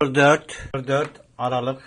4 4 Aralık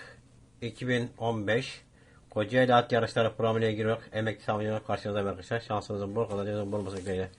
2015 Kocaeli At Yarışları programına girmek emekli savuncular karşınızda arkadaşlar. Şansınızın bol kazancınızın bol olması dileğiyle.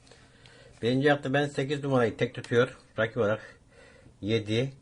Birinci hafta ben 8 numarayı tek tutuyor. Rakip olarak 7,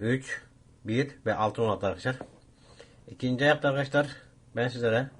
3, 1 ve 6 16 arkadaşlar. İkinci hafta arkadaşlar ben sizlere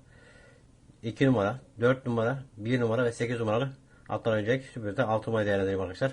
2 numara, 4 numara, 1 numara ve 8 numaralı atlar önceki sürprizde 6 numarayı değerlendireyim arkadaşlar.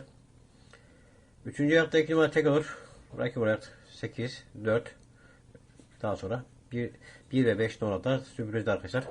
Üçüncü hafta 2 numara tek olur. Rakip olarak 8, 4 daha sonra 1, 1 ve 5 numaralar sürprizde arkadaşlar.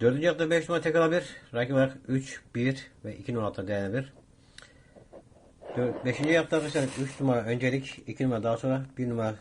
Dördüncü hafta 5 numara tek alabilir. Rakip olarak 3, 1 ve 2 numaralar değerlendirir. Dö- Beşinci hafta arkadaşlar 3 numara öncelik, 2 numara daha sonra 1 numara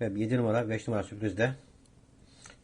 ve 7 numara 5 numara sürprizde.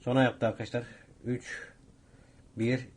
Son ayakta arkadaşlar 3, 1,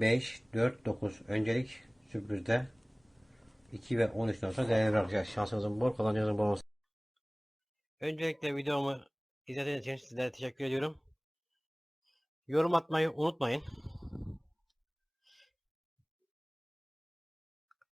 5, 4, 9 öncelik sürprizde 2 ve 13 nokta değerli arkadaşlar. Şansınızın bol kazancınızın bol olsun. Öncelikle videomu izlediğiniz için sizlere teşekkür ediyorum. Yorum atmayı unutmayın.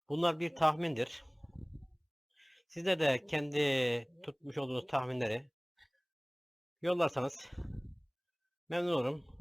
Bunlar bir tahmindir. Sizler de kendi tutmuş olduğunuz tahminleri yollarsanız memnun olurum.